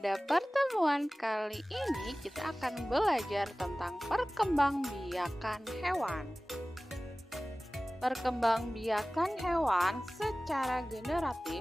Pada pertemuan kali ini kita akan belajar tentang perkembangbiakan hewan. Perkembangbiakan hewan secara generatif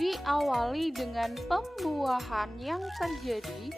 diawali dengan pembuahan yang terjadi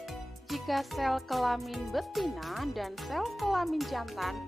jika sel kelamin betina dan sel kelamin jantan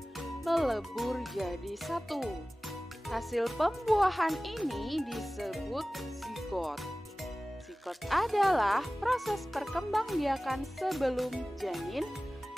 melebur jadi satu. Hasil pembuahan ini disebut zigot. Zigot adalah proses perkembangbiakan sebelum janin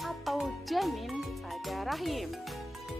atau janin pada rahim.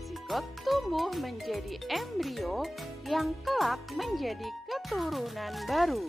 Zigot tumbuh menjadi embrio yang kelak menjadi keturunan baru.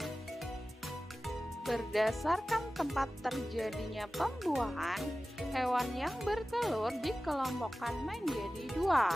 Berdasarkan tempat terjadinya pembuahan, hewan yang bertelur dikelompokkan menjadi dua.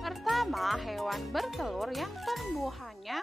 Pertama, hewan bertelur yang pembuahannya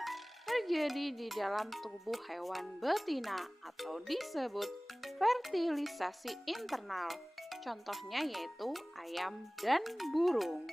terjadi di dalam tubuh hewan betina atau disebut fertilisasi internal. Contohnya yaitu ayam dan burung.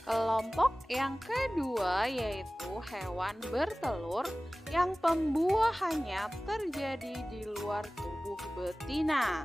Kelompok yang kedua yaitu hewan bertelur yang pembuahannya terjadi di luar tubuh betina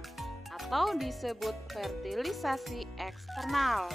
atau disebut fertilisasi eksternal.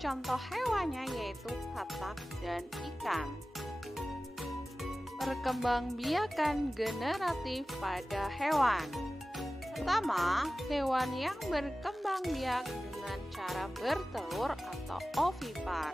Contoh hewannya yaitu katak dan ikan. Perkembangbiakan generatif pada hewan. Pertama, hewan yang berkembang biak dengan cara bertelur atau ovipar.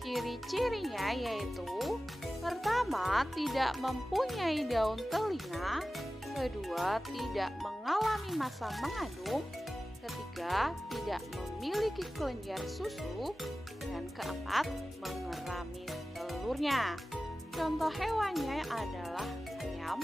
Ciri-cirinya yaitu pertama, tidak mempunyai daun telinga, kedua, tidak mengalami masa mengandung, ketiga tidak memiliki kelenjar susu, dan keempat mengerami telurnya. Contoh hewannya adalah ayam,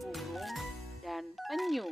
burung, dan penyu.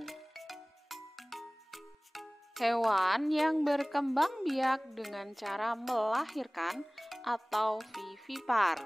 Hewan yang berkembang biak dengan cara melahirkan atau vivipar.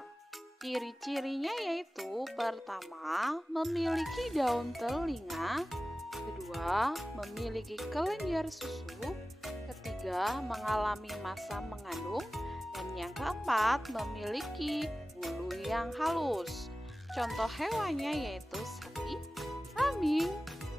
Ciri-cirinya yaitu pertama, memiliki daun telinga, kedua, memiliki kelenjar susu, ketiga, mengalami masa mengandung, dan yang keempat, memiliki bulu yang halus. Contoh hewannya yaitu sapi, kambing,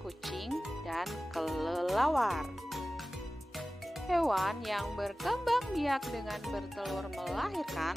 kucing, dan kelelawar. Hewan yang berkembang biak dengan bertelur melahirkan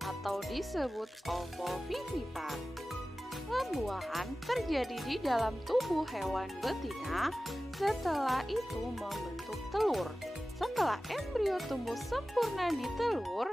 atau disebut ovovivipar. Terjadi di dalam tubuh hewan betina, setelah itu membentuk telur. Setelah embrio tumbuh sempurna di telur,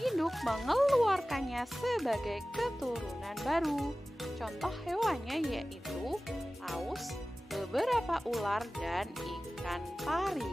induk mengeluarkannya sebagai keturunan baru. Contoh hewannya yaitu paus, beberapa ular, dan ikan pari.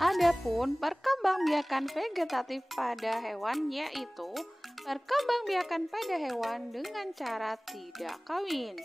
Adapun perkembangbiakan vegetatif pada hewan yaitu perkembangbiakan pada hewan dengan cara tidak kawin.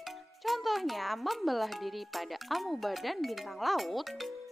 Contohnya membelah diri pada amuba dan bintang laut,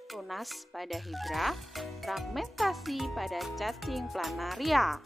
tunas pada hidra, fragmentasi pada cacing planaria.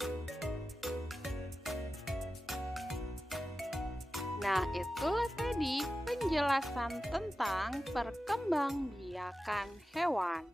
Nah, itulah tadi penjelasan tentang perkembangbiakan hewan.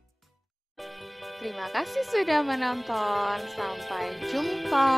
Terima kasih sudah menonton. Sampai jumpa.